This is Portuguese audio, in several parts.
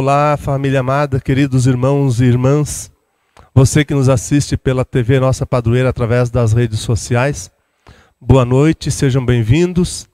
Olá, família amada, queridos irmãos e irmãs, você que nos assiste pela TV Nossa Padroeira através das redes sociais, boa noite, sejam bem-vindos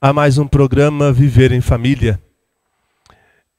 a mais um programa Viver em Família.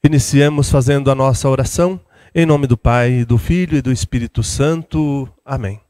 Iniciemos fazendo a nossa oração em nome do Pai, do Filho e do Espírito Santo. Amém.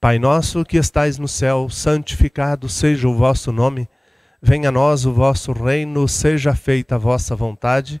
Pai nosso que estais no céu, santificado seja o vosso nome. Venha a nós o vosso reino, seja feita a vossa vontade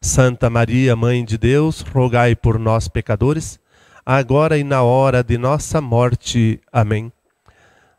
Santa Maria, Mãe de Deus, rogai por nós, pecadores, agora e na hora de nossa morte. Amém.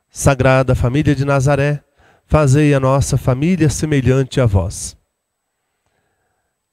Sagrada Família de Nazaré, fazei a nossa família semelhante a vós.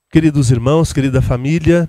Queridos irmãos, querida família,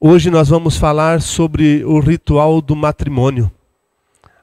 hoje nós vamos falar sobre o ritual do matrimônio.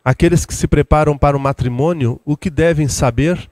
Aqueles que se preparam para o matrimônio, o que devem saber?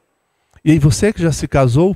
E aí você que já se casou,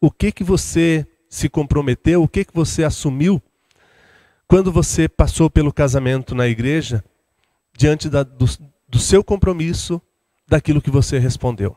o que que você se comprometeu, o que, que você assumiu quando você passou pelo casamento na igreja, diante da, do, do seu compromisso, daquilo que você respondeu.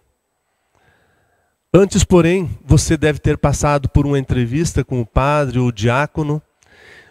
Antes, porém, você deve ter passado por uma entrevista com o padre ou o diácono,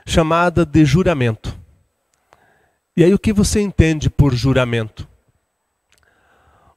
chamada de juramento. E aí o que você entende por juramento?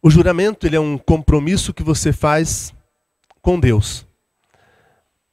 O juramento ele é um compromisso que você faz com Deus.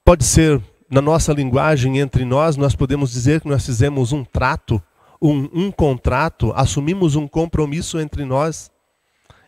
Pode ser, na nossa linguagem, entre nós, nós podemos dizer que nós fizemos um trato, um, um contrato, assumimos um compromisso entre nós.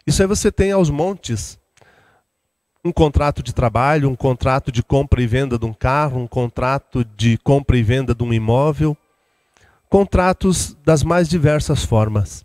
Isso aí você tem aos montes. Um contrato de trabalho, um contrato de compra e venda de um carro, um contrato de compra e venda de um imóvel. Contratos das mais diversas formas.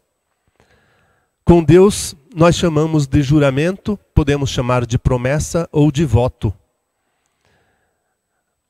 Com Deus, nós chamamos de juramento, podemos chamar de promessa ou de voto.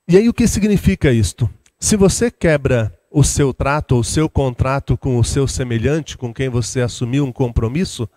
E aí o que significa isto? Se você quebra o seu trato, o seu contrato com o seu semelhante, com quem você assumiu um compromisso,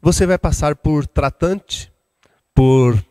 você vai passar por tratante, por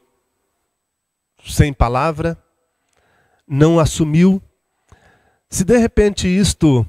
sem palavra, não assumiu. Se de repente isto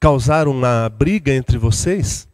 causar uma briga entre vocês,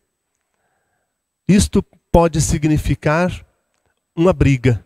isto pode significar uma briga.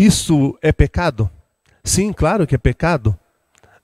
Isso é pecado? Sim, claro que é pecado.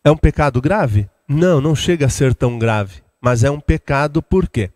É um pecado grave? Não, não chega a ser tão grave. Mas é um pecado por quê?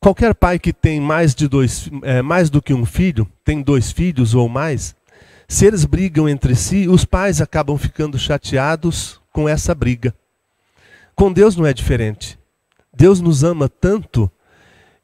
Qualquer pai que tem mais, de dois, é, mais do que um filho, tem dois filhos ou mais, se eles brigam entre si, os pais acabam ficando chateados com essa briga. Com Deus não é diferente. Deus nos ama tanto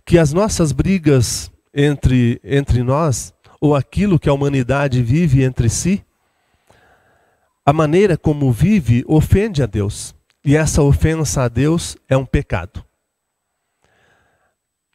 que as nossas brigas entre, entre nós ou aquilo que a humanidade vive entre si, a maneira como vive ofende a Deus. E essa ofensa a Deus é um pecado.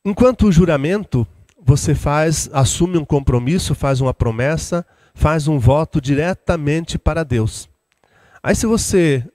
Enquanto o juramento, você faz, assume um compromisso, faz uma promessa, faz um voto diretamente para Deus. Aí se você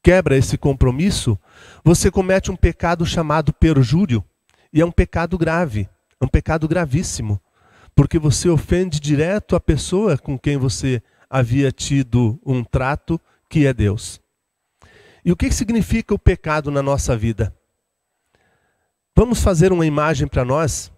quebra esse compromisso, você comete um pecado chamado perjúrio, e é um pecado grave, é um pecado gravíssimo porque você ofende direto a pessoa com quem você havia tido um trato, que é Deus. E o que significa o pecado na nossa vida? Vamos fazer uma imagem para nós,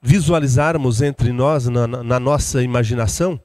visualizarmos entre nós, na, na nossa imaginação,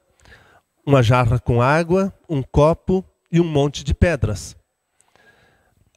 uma jarra com água, um copo e um monte de pedras.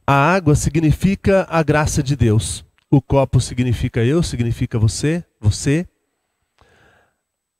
A água significa a graça de Deus. O copo significa eu, significa você, você.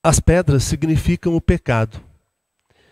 As pedras significam o pecado.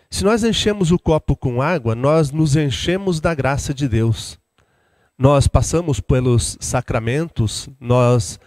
Se nós enchemos o copo com água, nós nos enchemos da graça de Deus. Nós passamos pelos sacramentos, nós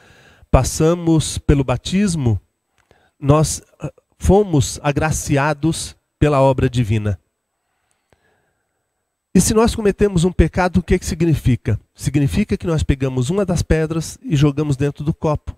passamos pelo batismo, nós ah, fomos agraciados pela obra divina. E se nós cometemos um pecado, o que, que significa? Significa que nós pegamos uma das pedras e jogamos dentro do copo.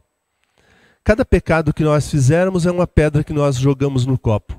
Cada pecado que nós fizermos é uma pedra que nós jogamos no copo.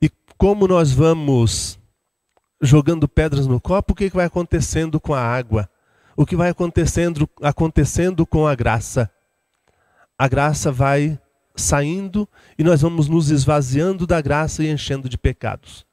E como nós vamos jogando pedras no copo, o que vai acontecendo com a água? O que vai acontecendo, acontecendo com a graça? A graça vai saindo e nós vamos nos esvaziando da graça e enchendo de pecados.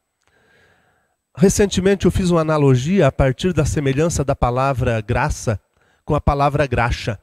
Recentemente eu fiz uma analogia a partir da semelhança da palavra graça com a palavra graxa.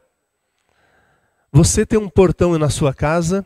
Você tem um portão na sua casa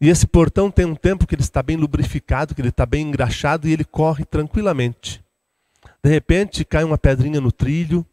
e esse portão tem um tempo que ele está bem lubrificado, que ele está bem engraxado e ele corre tranquilamente. De repente cai uma pedrinha no trilho,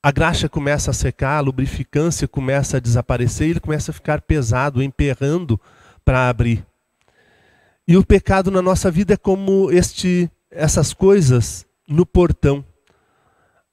a graxa começa a secar, a lubrificância começa a desaparecer e ele começa a ficar pesado, emperrando para abrir. E o pecado na nossa vida é como este, essas coisas no portão.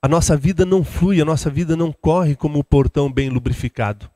A nossa vida não flui, a nossa vida não corre como o portão bem lubrificado.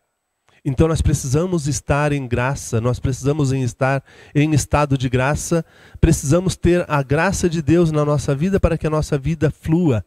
Então nós precisamos estar em graça, nós precisamos estar em estado de graça, precisamos ter a graça de Deus na nossa vida para que a nossa vida flua.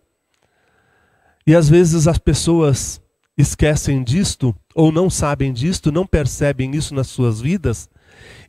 E às vezes as pessoas esquecem disto ou não sabem disto, não percebem isso nas suas vidas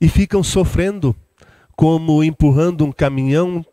e ficam sofrendo como empurrando um caminhão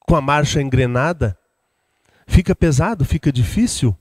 com a marcha engrenada. Fica pesado, fica difícil.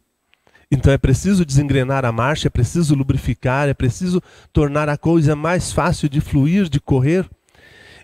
Então é preciso desengrenar a marcha, é preciso lubrificar, é preciso tornar a coisa mais fácil de fluir, de correr.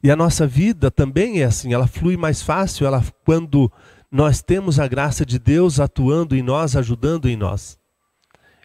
E a nossa vida também é assim, ela flui mais fácil ela, quando nós temos a graça de Deus atuando em nós, ajudando em nós.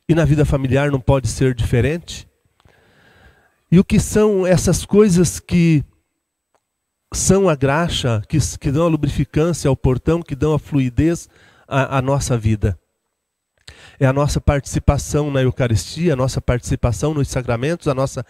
E na vida familiar não pode ser diferente. E o que são essas coisas que são a graxa, que, que dão a lubrificância ao portão, que dão a fluidez à, à nossa vida? é a nossa participação na Eucaristia, a nossa participação nos sacramentos, a nossa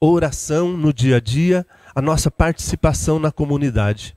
oração no dia a dia, a nossa participação na comunidade.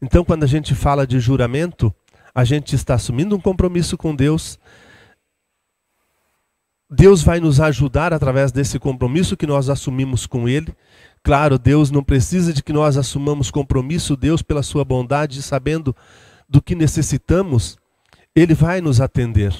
Então, quando a gente fala de juramento, a gente está assumindo um compromisso com Deus. Deus vai nos ajudar através desse compromisso que nós assumimos com Ele. Claro, Deus não precisa de que nós assumamos compromisso, Deus, pela Sua bondade, sabendo do que necessitamos, Ele vai nos atender.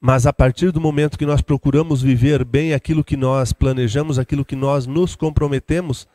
Mas a partir do momento que nós procuramos viver bem aquilo que nós planejamos, aquilo que nós nos comprometemos,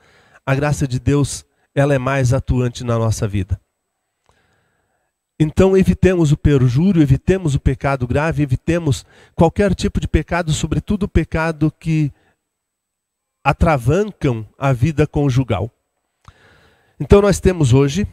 a graça de Deus ela é mais atuante na nossa vida. Então evitemos o perjúrio, evitemos o pecado grave, evitemos qualquer tipo de pecado, sobretudo o pecado que atravancam a vida conjugal. Então nós temos hoje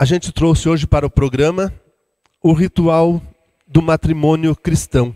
A gente trouxe hoje para o programa o ritual do matrimônio cristão.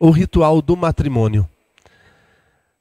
O ritual do matrimônio.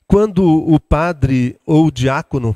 Quando o padre ou o diácono,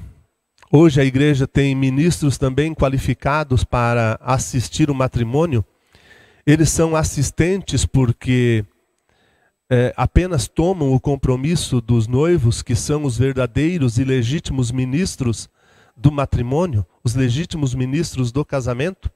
hoje a igreja tem ministros também qualificados para assistir o matrimônio, eles são assistentes porque é, apenas tomam o compromisso dos noivos, que são os verdadeiros e legítimos ministros do matrimônio, os legítimos ministros do casamento.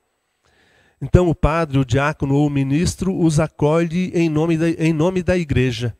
Então o padre, o diácono ou o ministro os acolhe em nome da, em nome da igreja.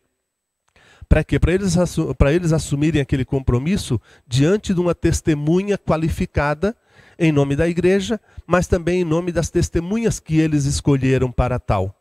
Para quê? Para eles, para eles assumirem aquele compromisso diante de uma testemunha qualificada em nome da igreja, mas também em nome das testemunhas que eles escolheram para tal.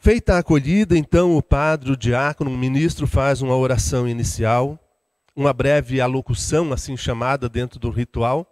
Feita a acolhida, então o padre, o diácono, o ministro faz uma oração inicial uma breve alocução, assim chamada, dentro do ritual,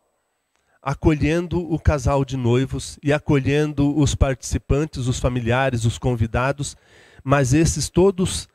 acolhendo o casal de noivos e acolhendo os participantes, os familiares, os convidados, mas esses todos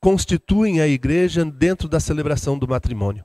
constituem a igreja dentro da celebração do matrimônio.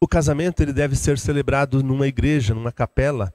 O casamento ele deve ser celebrado numa igreja, numa capela.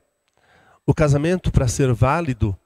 O casamento, para ser válido,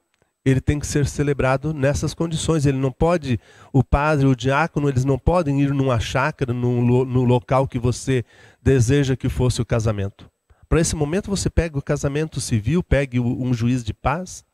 ele tem que ser celebrado nessas condições. Ele não pode, o padre, o diácono, eles não podem ir numa chácara, num, no local que você deseja que fosse o casamento. Para esse momento você pega o casamento civil, pegue um juiz de paz.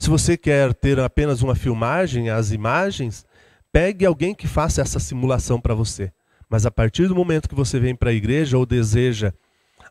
Se você quer ter apenas uma filmagem, as imagens, pegue alguém que faça essa simulação para você. Mas a partir do momento que você vem para a igreja ou deseja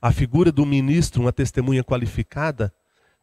a figura do ministro, uma testemunha qualificada,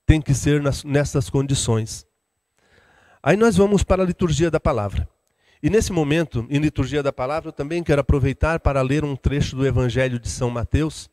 tem que ser nas, nessas condições. Aí nós vamos para a liturgia da palavra. E nesse momento, em liturgia da palavra, eu também quero aproveitar para ler um trecho do Evangelho de São Mateus,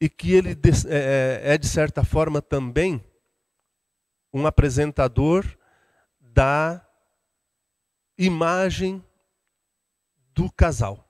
e que ele é, é, é de certa forma também um apresentador da imagem do casal.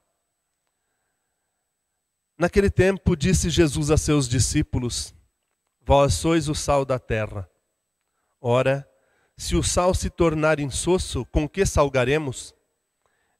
Naquele tempo, disse Jesus a seus discípulos: Vós sois o sal da terra. Ora, se o sal se tornar insosso, com que salgaremos?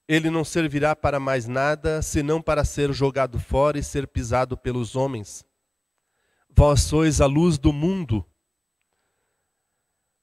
Ele não servirá para mais nada, senão para ser jogado fora e ser pisado pelos homens. Vós sois a luz do mundo.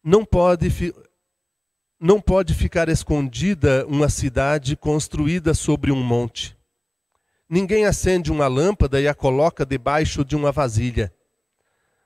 Não pode, não pode ficar escondida uma cidade construída sobre um monte. Ninguém acende uma lâmpada e a coloca debaixo de uma vasilha,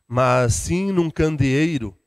mas sim num candeeiro,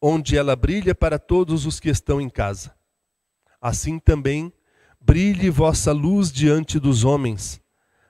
onde ela brilha para todos os que estão em casa. Assim também brilhe vossa luz diante dos homens,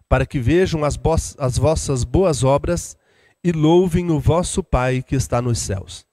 para que vejam as, as vossas boas obras e louvem o vosso Pai que está nos céus.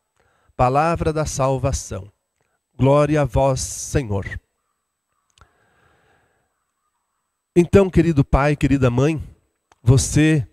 Palavra da salvação. Glória a vós, Senhor. Então, querido pai, querida mãe, você,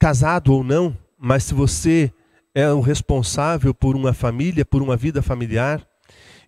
casado ou não, mas se você é o responsável por uma família, por uma vida familiar,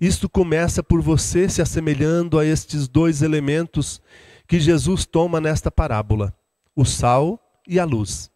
isto começa por você se assemelhando a estes dois elementos que Jesus toma nesta parábola: o sal e a luz.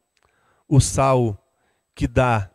O sal que dá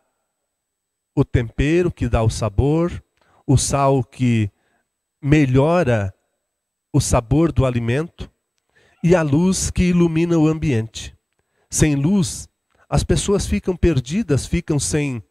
o tempero, que dá o sabor, o sal que melhora o sabor do alimento e a luz que ilumina o ambiente. Sem luz, as pessoas ficam perdidas, ficam sem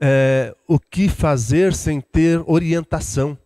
é, o que fazer, sem ter orientação.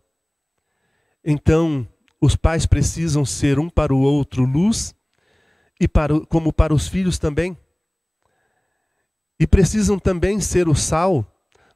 Então, os pais precisam ser um para o outro luz e para, como para os filhos também. E precisam também ser o sal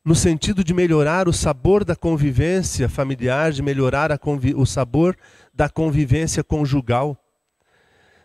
no sentido de melhorar o sabor da convivência familiar, de melhorar o sabor da convivência conjugal.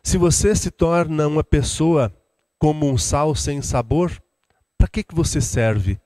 Se você se torna uma pessoa como um sal sem sabor, para que, que você serve?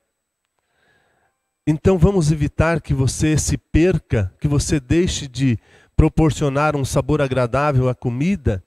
Então vamos evitar que você se perca, que você deixe de proporcionar um sabor agradável à comida,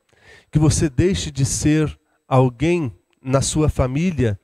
que você deixe de ser alguém na sua família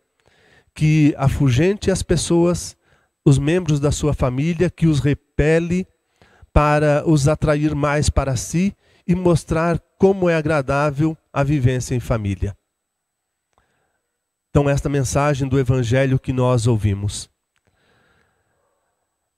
que afugente as pessoas, os membros da sua família, que os repele para os atrair mais para si e mostrar como é agradável a vivência em família. Então, esta mensagem do Evangelho que nós ouvimos.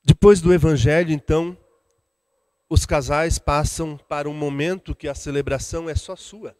Depois do Evangelho, então, os casais passam para um momento que a celebração é só sua.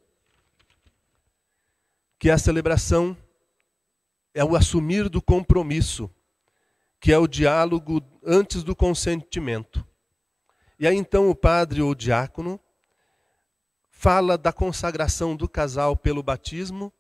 Que a celebração é o assumir do compromisso, que é o diálogo antes do consentimento. E aí então o padre ou o diácono fala da consagração do casal pelo batismo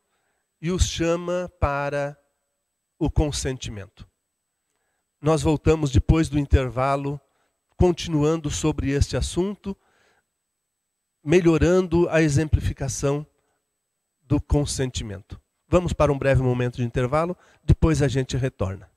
e os chama para o consentimento. Nós voltamos depois do intervalo, continuando sobre este assunto, melhorando a exemplificação do consentimento. Vamos para um breve momento de intervalo, depois a gente retorna.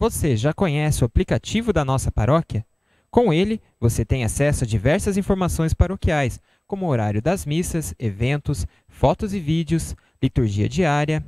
Você já conhece o aplicativo da nossa paróquia? Com ele, você tem acesso a diversas informações paroquiais, como o horário das missas, eventos, fotos e vídeos, liturgia diária,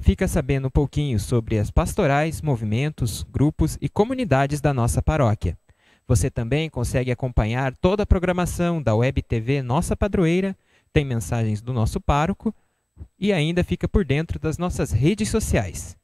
fica sabendo um pouquinho sobre as pastorais, movimentos, grupos e comunidades da nossa paróquia. Você também consegue acompanhar toda a programação da Web TV Nossa Padroeira, tem mensagens do nosso pároco e ainda fica por dentro das nossas redes sociais.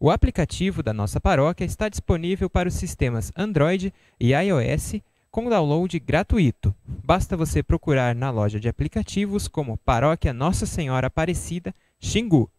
O aplicativo da nossa paróquia está disponível para os sistemas Android e iOS com download gratuito. Basta você procurar na loja de aplicativos como Paróquia Nossa Senhora Aparecida, Xingu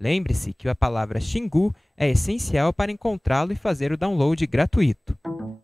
Lembre-se que a palavra Xingu é essencial para encontrá-lo e fazer o download gratuito.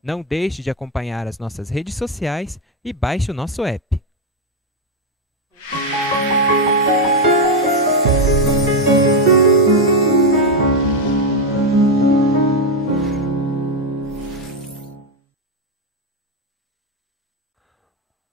Não deixe de acompanhar as nossas redes sociais e baixe o nosso app.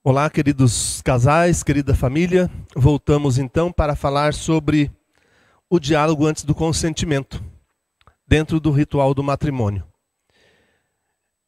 Olá, queridos casais, querida família. Voltamos então para falar sobre o diálogo antes do consentimento, dentro do ritual do matrimônio.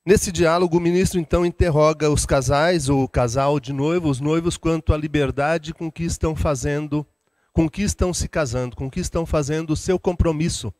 Nesse diálogo, o ministro então interroga os casais, ou o casal de noivo, os noivos, quanto à liberdade com que estão fazendo, com que estão se casando, com que estão fazendo o seu compromisso.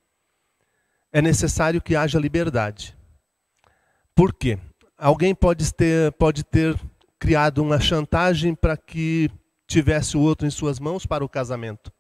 É necessário que haja liberdade. Por quê? Alguém pode ter, pode ter criado uma chantagem para que tivesse o outro em suas mãos para o casamento.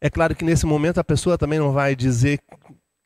É claro que nesse momento a pessoa também não vai dizer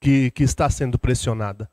que, que está sendo pressionada.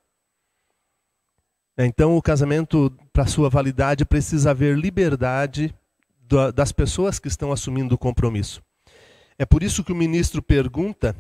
Então, o casamento, para sua validade, precisa haver liberdade das pessoas que estão assumindo o compromisso. É por isso que o ministro pergunta,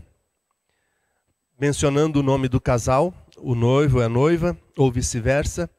mencionando o nome do casal, o noivo e a noiva, ou vice-versa,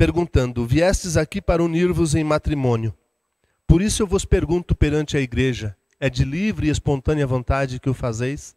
perguntando: Viestes aqui para unir-vos em matrimônio. Por isso eu vos pergunto perante a igreja: é de livre e espontânea vontade que o fazeis?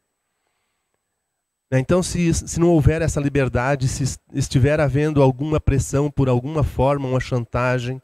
Né, então, se, se não houver essa liberdade, se estiver havendo alguma pressão por alguma forma, uma chantagem,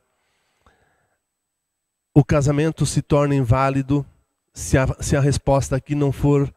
o casamento se torna inválido se a, se a resposta aqui não for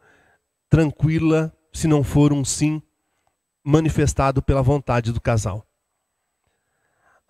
tranquila, se não for um sim manifestado pela vontade do casal.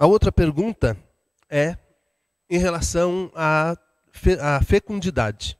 A outra pergunta é em relação à, à fecundidade.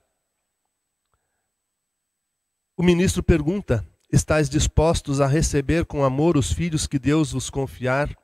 O ministro pergunta Estais dispostos a receber com amor os filhos que Deus vos confiar,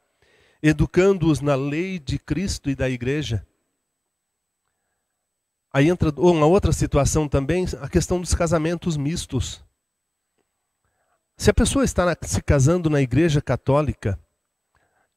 educando-os na lei de Cristo e da igreja? Aí entra uma outra situação também, a questão dos casamentos mistos. Se a pessoa está se casando na igreja católica,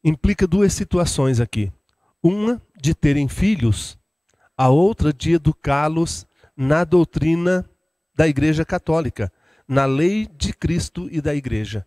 implica duas situações aqui. Uma de terem filhos, a outra de educá-los na doutrina da igreja católica na lei de Cristo e da igreja.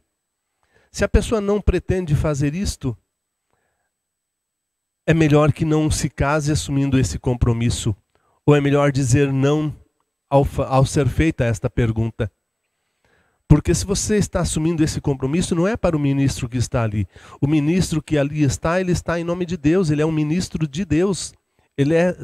Se a pessoa não pretende fazer isto, é melhor que não se case assumindo esse compromisso. Ou é melhor dizer não ao, ao ser feita esta pergunta. Porque se você está assumindo esse compromisso, não é para o ministro que está ali. O ministro que ali está, ele está em nome de Deus, ele é um ministro de Deus. Ele é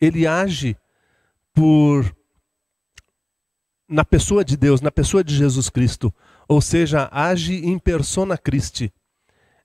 ele age por na pessoa de Deus, na pessoa de Jesus Cristo. Ou seja, age em persona Christi.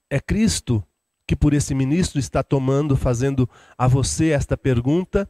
É Cristo que por esse ministro está tomando, fazendo a você esta pergunta,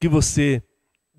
que você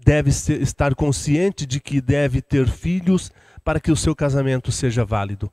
deve ser, estar consciente de que deve ter filhos para que o seu casamento seja válido.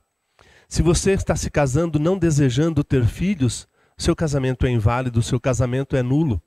Se você está se casando não desejando ter filhos, seu casamento é inválido, seu casamento é nulo.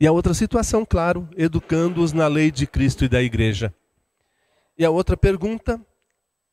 E a outra situação, claro, educando-os na lei de Cristo e da igreja. E a outra pergunta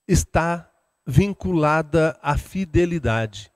está vinculada à fidelidade.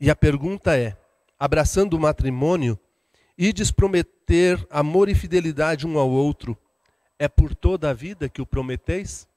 E a pergunta é: abraçando o matrimônio, ides prometer amor e fidelidade um ao outro, é por toda a vida que o prometeis?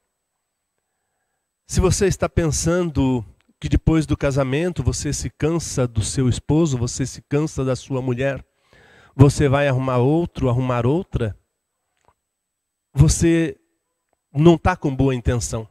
Se você está pensando que depois do casamento você se cansa do seu esposo, você se cansa da sua mulher, você vai arrumar outro, arrumar outra, você não está com boa intenção.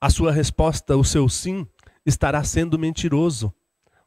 A sua resposta, o seu sim, estará sendo mentiroso.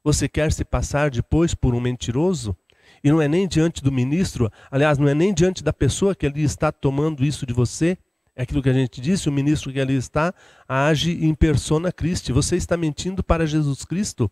Você quer se passar depois por um mentiroso? E não é nem diante do ministro, aliás, não é nem diante da pessoa que ali está tomando isso de você. É aquilo que a gente disse, o ministro que ali está age em persona Christi. Você está mentindo para Jesus Cristo.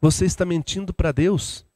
Você está mentindo para Deus.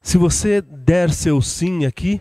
Se você der seu sim aqui,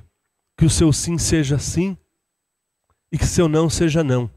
que o seu sim seja sim, e que seu não seja não.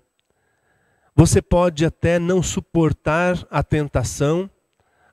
Você pode até não suportar a tentação,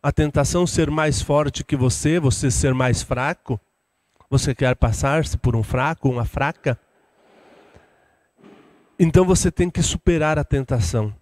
a tentação ser mais forte que você, você ser mais fraco. Você quer passar-se por um fraco, uma fraca? Então você tem que superar a tentação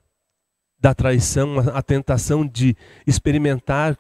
da traição, a tentação de experimentar,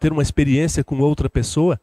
ter uma experiência com outra pessoa.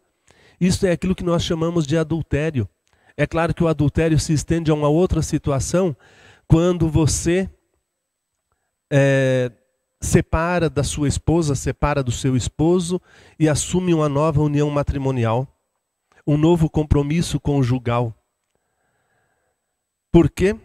Isso é aquilo que nós chamamos de adultério. É claro que o adultério se estende a uma outra situação quando você é, separa da sua esposa, separa do seu esposo e assume uma nova união matrimonial, um novo compromisso conjugal. Por quê?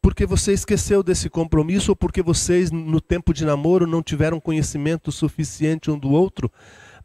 Porque você esqueceu desse compromisso ou porque vocês, no tempo de namoro, não tiveram conhecimento suficiente um do outro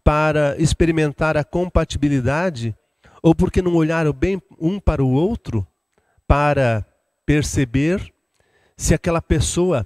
para experimentar a compatibilidade ou porque não olharam bem um para o outro para perceber se aquela pessoa,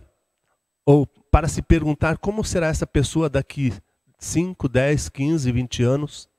ou para se perguntar como será essa pessoa daqui 5, 10, 15, 20 anos.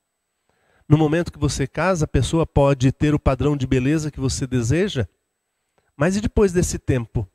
No momento que você casa, a pessoa pode ter o padrão de beleza que você deseja, mas e depois desse tempo?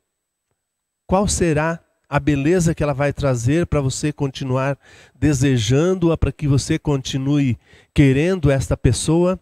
Qual será a beleza que ela vai trazer para você continuar desejando-a, para que você continue querendo esta pessoa,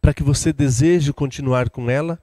para que você deseje continuar com ela?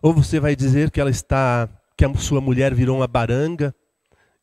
Ou você vai dizer que ela está, que a sua mulher virou uma baranga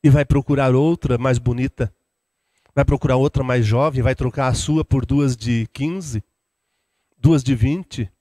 e vai procurar outra mais bonita? vai procurar outra mais jovem, vai trocar a sua por duas de 15, duas de 20.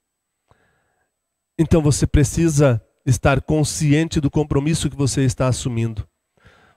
Então você precisa estar consciente do compromisso que você está assumindo.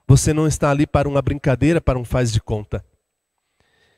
Você não está ali para uma brincadeira, para um faz de conta.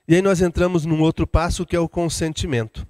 E aí nós entramos num outro passo que é o consentimento.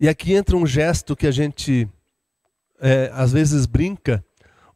E aqui entra um gesto que a gente é, às vezes brinca,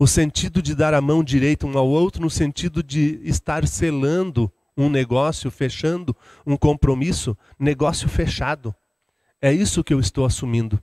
o sentido de dar a mão direita um ao outro, no sentido de estar selando um negócio, fechando um compromisso, negócio fechado. É isso que eu estou assumindo.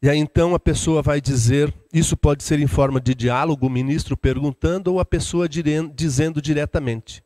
E aí então a pessoa vai dizer, isso pode ser em forma de diálogo, o ministro perguntando ou a pessoa dizendo diretamente.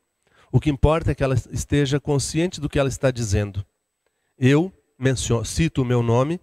O que importa é que ela esteja consciente do que ela está dizendo. Eu menciono, cito o meu nome,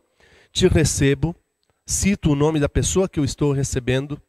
te recebo, cito o nome da pessoa que eu estou recebendo,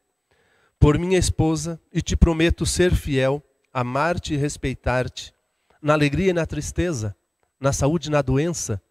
por minha esposa, e te prometo ser fiel amar-te e respeitar-te, na alegria e na tristeza, na saúde e na doença,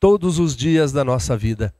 todos os dias da nossa vida.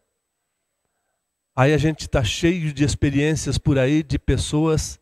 Aí a gente está cheio de experiências por aí de pessoas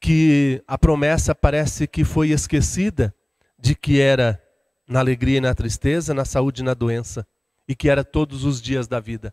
que a promessa parece que foi esquecida de que era na alegria e na tristeza, na saúde e na doença, e que era todos os dias da vida.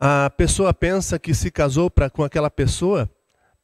A pessoa pensa que se casou pra, com aquela pessoa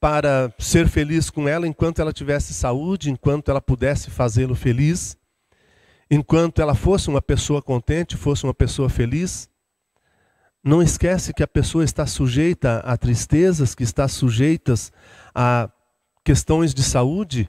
para ser feliz com ela enquanto ela tivesse saúde, enquanto ela pudesse fazê-lo feliz, enquanto ela fosse uma pessoa contente, fosse uma pessoa feliz. Não esquece que a pessoa está sujeita a tristezas, que está sujeita a questões de saúde.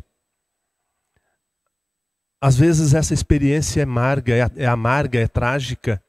Às vezes essa experiência é amarga, é, é amarga, é trágica.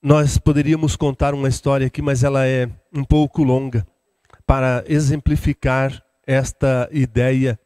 Nós poderíamos contar uma história aqui, mas ela é um pouco longa, para exemplificar esta ideia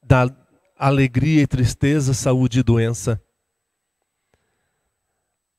da alegria e tristeza, saúde e doença.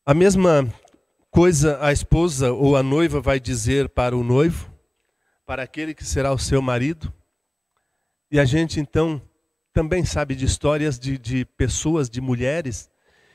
A mesma coisa a esposa ou a noiva vai dizer para o noivo, para aquele que será o seu marido. E a gente então também sabe de histórias de, de pessoas, de mulheres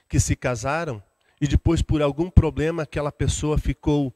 que se casaram e depois, por algum problema, aquela pessoa ficou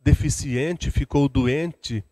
deficiente, ficou doente,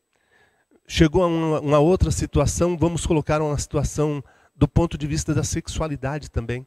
chegou a uma, uma outra situação, vamos colocar uma situação do ponto de vista da sexualidade também.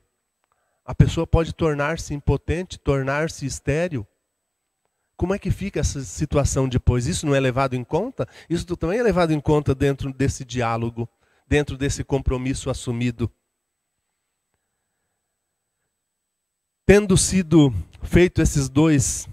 A pessoa pode tornar-se impotente, tornar-se estéril. Como é que fica essa situação depois? Isso não é levado em conta? Isso também é levado em conta dentro desse diálogo, dentro desse compromisso assumido. Tendo sido feito esses dois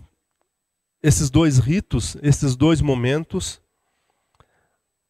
esses dois ritos, esses dois momentos,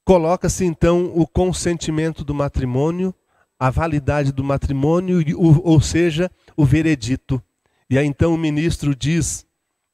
coloca-se então o consentimento do matrimônio, a validade do matrimônio, ou seja, o veredito. E aí então o ministro diz: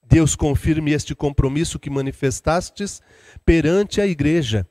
Deus confirme este compromisso que manifestastes perante a igreja.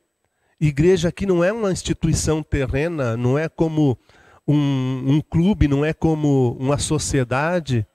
Igreja aqui não é uma instituição terrena, não é como um, um clube, não é como uma sociedade,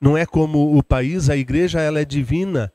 não é como o país. A igreja ela é divina,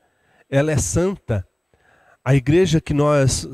ela é santa. A igreja que nós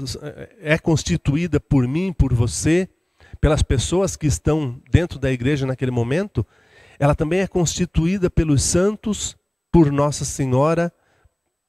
é constituída por mim, por você, pelas pessoas que estão dentro da igreja naquele momento, ela também é constituída pelos santos, por Nossa Senhora,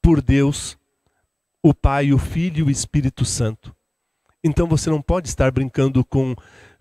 por Deus, o Pai, o Filho e o Espírito Santo. Então você não pode estar brincando com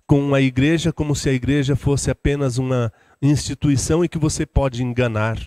com a igreja como se a igreja fosse apenas uma instituição e que você pode enganar.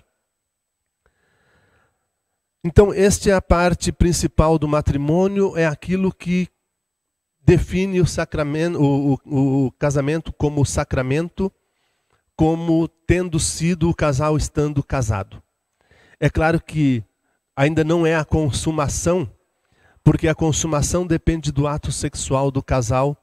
Então, esta é a parte principal do matrimônio, é aquilo que define o, sacramento, o, o, o casamento como sacramento, como tendo sido o casal estando casado. É claro que ainda não é a consumação, porque a consumação depende do ato sexual do casal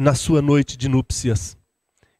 na sua noite de núpcias,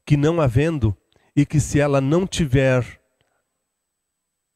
que não havendo e que se ela não tiver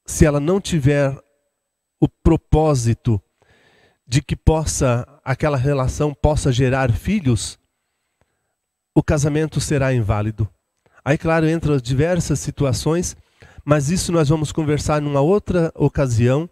se ela não tiver o propósito de que possa aquela relação possa gerar filhos, o casamento será inválido. Aí, claro, entram diversas situações, mas isso nós vamos conversar numa outra ocasião.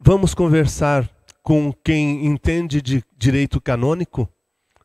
Vamos conversar com quem entende de direito canônico.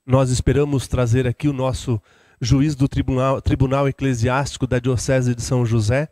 Nós esperamos trazer aqui o nosso juiz do Tribunal, Tribunal Eclesiástico da Diocese de São José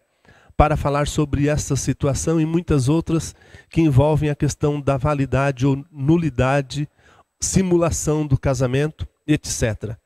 para falar sobre essa situação e muitas outras que envolvem a questão da validade ou nulidade, simulação do casamento, etc.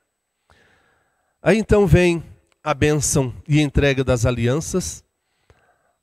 Aí então vem a bênção e entrega das alianças.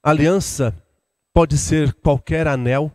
aliança pode ser qualquer anel.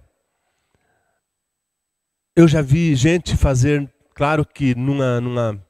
Eu já vi gente fazer, claro que numa, numa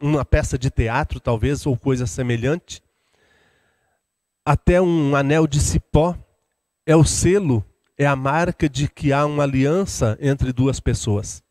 uma peça de teatro, talvez, ou coisa semelhante, até um anel de cipó é o selo, é a marca de que há uma aliança entre duas pessoas.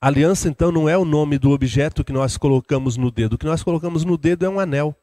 aliança, então, não é o nome do objeto que nós colocamos no dedo. O que nós colocamos no dedo é um anel.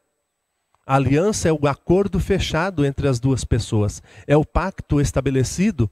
A aliança é o acordo fechado entre as duas pessoas. É o pacto estabelecido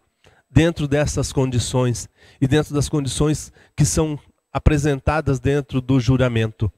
dentro dessas condições e dentro das condições que são apresentadas dentro do juramento.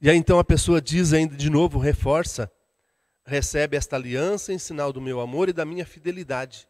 E aí então a pessoa diz ainda de novo, reforça, recebe esta aliança em sinal do meu amor e da minha fidelidade.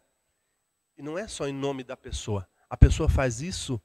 E não é só em nome da pessoa. A pessoa faz isso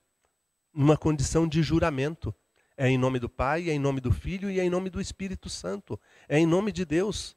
numa condição de juramento. É em nome do Pai, é em nome do Filho e é em nome do Espírito Santo. É em nome de Deus.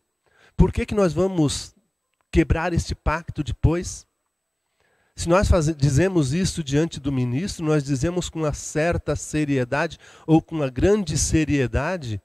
Por que, que nós vamos quebrar este pacto depois? Se nós faz, dizemos isso diante do ministro, nós dizemos com uma certa seriedade ou com uma grande seriedade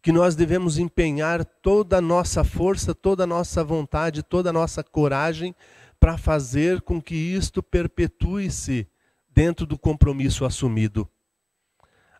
que nós devemos empenhar toda a nossa força, toda a nossa vontade, toda a nossa coragem para fazer com que isto perpetue-se dentro do compromisso assumido.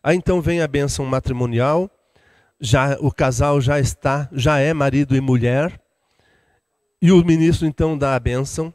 Aí então vem a bênção matrimonial, já o casal já está, já é marido e mulher, e o ministro então dá a bênção.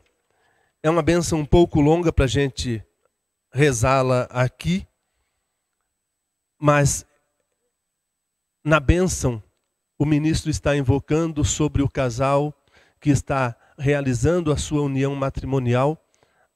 É uma benção um pouco longa para a gente rezá-la aqui, mas na bênção o ministro está invocando sobre o casal que está realizando a sua união matrimonial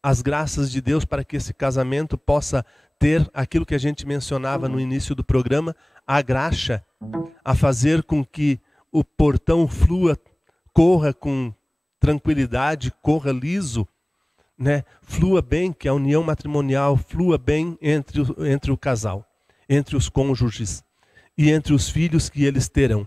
as graças de Deus para que esse casamento possa ter aquilo que a gente mencionava no início do programa, a graxa, a fazer com que o portão flua, corra com tranquilidade, corra liso, né, flua bem, que a união matrimonial flua bem entre o, entre o casal, entre os cônjuges e entre os filhos que eles terão.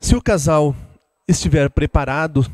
Se o casal estiver preparado,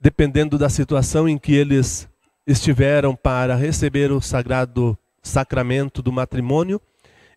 dependendo da situação em que eles estiveram para receber o sagrado sacramento do matrimônio,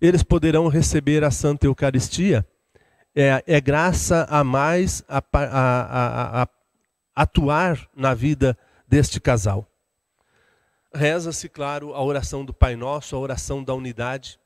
eles poderão receber a Santa Eucaristia. É, é graça a mais a, a, a, a atuar na vida deste casal. Reza-se, claro, a oração do Pai Nosso, a oração da unidade,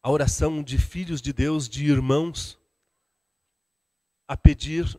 a oração de filhos de Deus, de irmãos, a pedir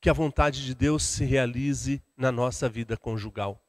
que a vontade de Deus se realize na nossa vida conjugal.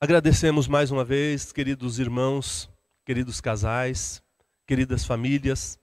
Agradecemos mais uma vez, queridos irmãos, queridos casais, queridas famílias,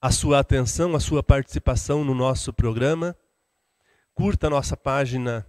a sua atenção, a sua participação no nosso programa curta a nossa página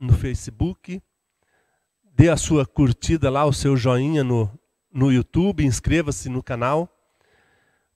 no Facebook, dê a sua curtida lá, o seu joinha no, no YouTube, inscreva-se no canal.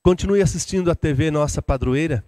Continue assistindo a TV Nossa Padroeira.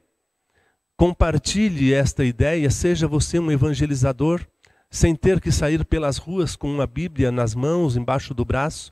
Compartilhe esta ideia, seja você um evangelizador, sem ter que sair pelas ruas com uma Bíblia nas mãos, embaixo do braço,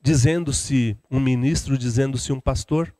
dizendo-se um ministro, dizendo-se um pastor.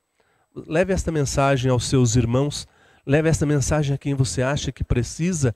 Leve esta mensagem aos seus irmãos Leve esta mensagem a quem você acha que precisa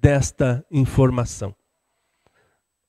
desta informação.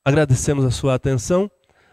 Agradecemos a sua atenção.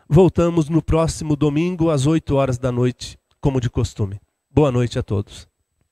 Voltamos no próximo domingo às 8 horas da noite, como de costume. Boa noite a todos.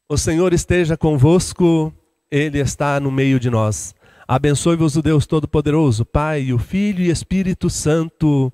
O Senhor esteja convosco, Ele está no meio de nós. Abençoe-vos o Deus Todo-Poderoso, Pai, o Filho e Espírito Santo.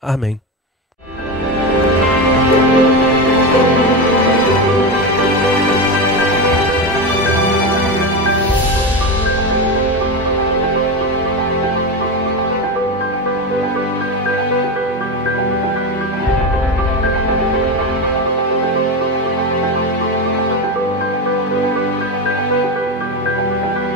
Amém.